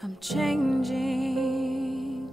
I'm changing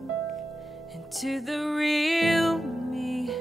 into the real me.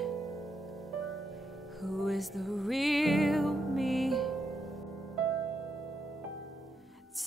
Who is the real me?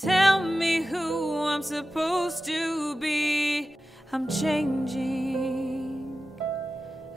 Tell me who I'm supposed to be. I'm changing.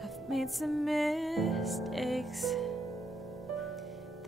I've made some mistakes.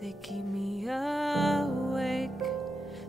They keep me awake.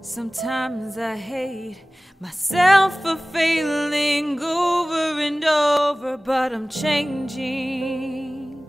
Sometimes I hate myself for failing over and over, but I'm changing.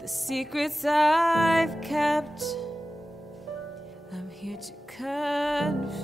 The secrets I've kept, I'm here to confess.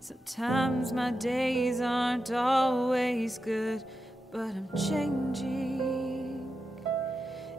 Sometimes my days aren't always good, but I'm changing.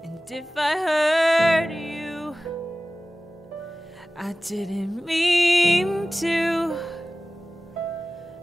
And if I hurt you, I didn't mean to.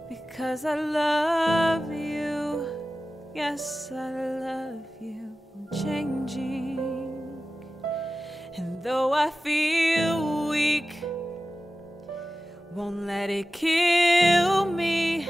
Because I love you. Yes, I love you. I'm changing. And though I feel weak, won't let it kill me.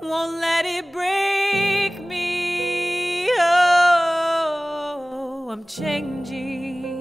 Won't let it break me. Oh, I'm changing.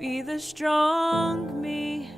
Be the strong me.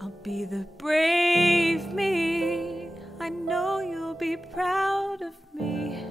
I'll be the brave me. I know you'll be proud of me.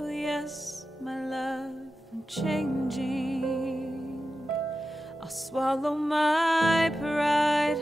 Oh, yes, my love, I'm changing. I'll swallow my pride.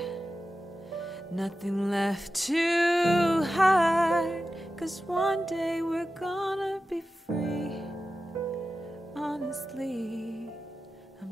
Nothing left to hide. Cause one day we're gonna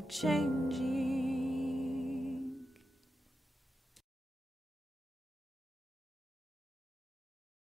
changing.